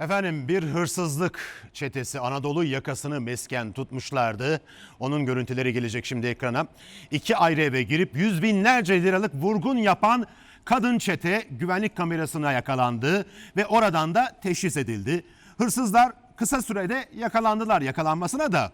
Efendim bir hırsızlık çetesi Anadolu yakasını mesken tutmuşlardı. Onun görüntüleri gelecek şimdi ekrana. İki ayrı eve girip yüz binlerce liralık vurgun yapan kadın çete güvenlik kamerasına yakalandı ve oradan da teşhis edildi. Hırsızlar kısa sürede yakalandılar yakalanmasına da.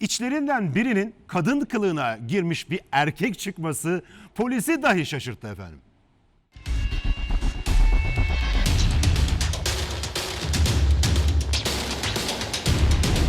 İçlerinden birinin kadın kılığına girmiş bir erkek çıkması polisi dahi şaşırttı efendim.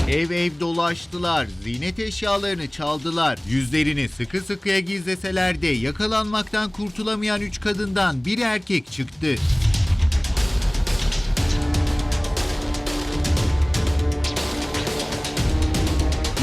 Ev ev dolaştılar, ziynet eşyalarını çaldılar. Yüzlerini sıkı sıkıya gizleseler de yakalanmaktan kurtulamayan üç kadından bir erkek çıktı.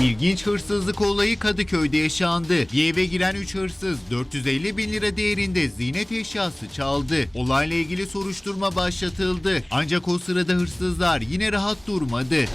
İlginç hırsızlık olayı Kadıköy'de yaşandı. Bir eve giren 3 hırsız 450 bin lira değerinde ziynet eşyası çaldı. Olayla ilgili soruşturma başlatıldı. Ancak o sırada hırsızlar yine rahat durmadı.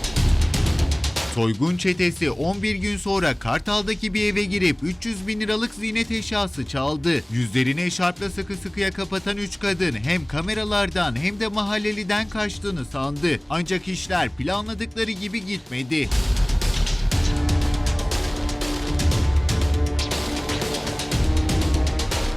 Soygun çetesi 11 gün sonra Kartal'daki bir eve girip 300 bin liralık ziynet eşyası çaldı. Yüzlerini eşarpla sıkı sıkıya kapatan 3 kadın hem kameralardan hem de mahalleliden kaçtığını sandı. Ancak işler planladıkları gibi gitmedi.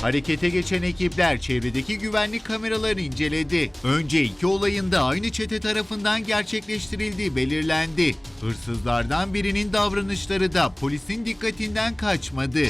Harekete geçen ekipler çevredeki güvenlik kameralarını inceledi. Önce iki olayın da aynı çete tarafından gerçekleştirildiği belirlendi. Hırsızlardan birinin davranışları da polisin dikkatinden kaçmadı.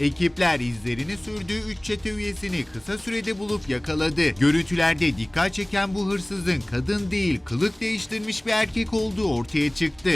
Ekipler izlerini sürdüğü 3 çete üyesini kısa sürede bulup yakaladı. Görüntülerde dikkat çeken bu hırsızın kadın değil kılık değiştirmiş bir erkek olduğu ortaya çıktı.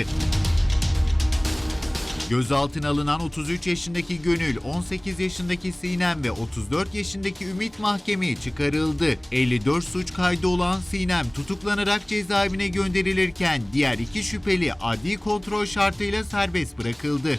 Gözaltına alınan 33 yaşındaki Gönül, 18 yaşındaki Sinem ve 34 yaşındaki Ümit mahkemeye çıkarıldı. 54 suç kaydı olan Sinem tutuklanarak cezaevine gönderilirken diğer iki şüpheli adli kontrol şartıyla serbest bırakıldı.